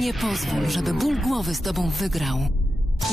Nie pozwól, żeby ból głowy z tobą wygrał.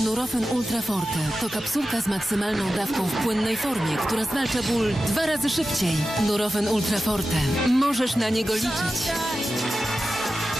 Nurofen Ultra Forte to kapsułka z maksymalną dawką w płynnej formie, która zwalcza ból dwa razy szybciej. Nurofen Ultra Forte. Możesz na niego liczyć.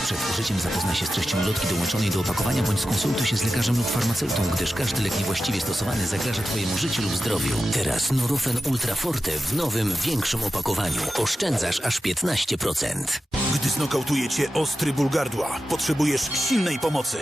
Przed użyciem zapoznaj się z treścią ulotki dołączonej do opakowania bądź skonsultuj się z lekarzem lub farmaceutą, gdyż każdy lek niewłaściwie stosowany zagraża Twojemu życiu lub zdrowiu. Teraz Nurofen Ultra Forte w nowym, większym opakowaniu. Oszczędzasz aż 15%. Gdy znokautuje cię ostry ból gardła, potrzebujesz silnej pomocy.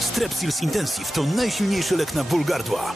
Strepsils Intensive to najsilniejszy lek na ból gardła.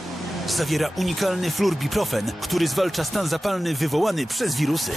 Zawiera unikalny flurbiprofen, który zwalcza stan zapalny wywołany przez wirusy.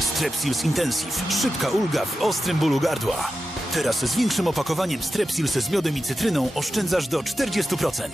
Strepsils Intensive. Szybka ulga w ostrym bólu gardła. Teraz z większym opakowaniem Strepsils z miodem i cytryną oszczędzasz do 40%.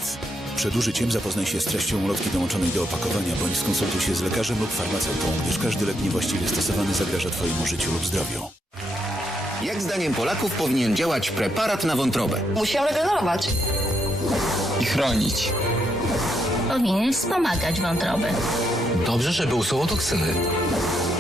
Przed użyciem zapoznaj się z treścią ulotki dołączonej do opakowania bądź skonsultuj się z lekarzem lub farmaceutą, gdyż każdy lek niewłaściwie stosowany zagraża Twojemu życiu lub zdrowiu. Jak zdaniem Polaków powinien działać preparat na wątrobę? Musi ją regenerować. i chronić. powinien wspomagać wątrobę. Dobrze, że był są toksyny.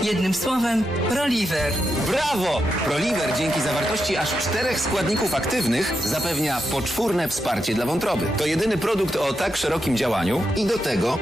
Jednym słowem, Proliver. Brawo! Proliver dzięki zawartości aż czterech składników aktywnych zapewnia poczwórne wsparcie dla wątroby. To jedyny produkt o tak szerokim działaniu i do tego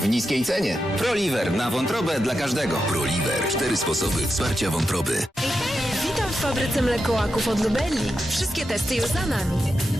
w niskiej cenie. Proliver na wątrobę dla każdego. Proliver. Cztery sposoby wsparcia wątroby. W fabryce mlekołaków od Lubelli. Wszystkie testy już za nami.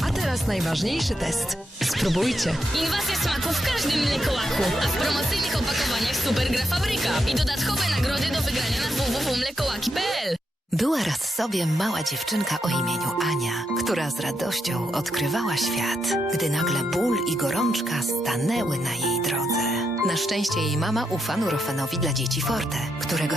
A teraz najważniejszy test. Spróbujcie. Inwazja smaku w każdym mlekołaku, a w promocyjnych opakowaniach super gra fabryka i dodatkowe nagrody do wygrania na www.mlekołaki.pl. Była raz sobie mała dziewczynka o imieniu Ania, która z radością odkrywała świat, gdy nagle ból i gorączka stanęły na jej drodze. Na szczęście jej mama ufa Nurofenowi dla dzieci Forte, którego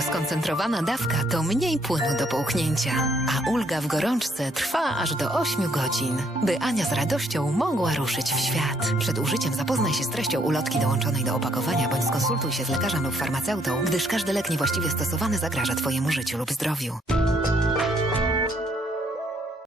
skoncentrowana dawka to mniej płynu do połknięcia, a ulga w gorączce trwa aż do 8 godzin, by Ania z radością mogła ruszyć w świat. Przed użyciem zapoznaj się z treścią ulotki dołączonej do opakowania bądź skonsultuj się z lekarzem lub farmaceutą, gdyż każdy lek niewłaściwie stosowany zagraża Twojemu życiu lub zdrowiu.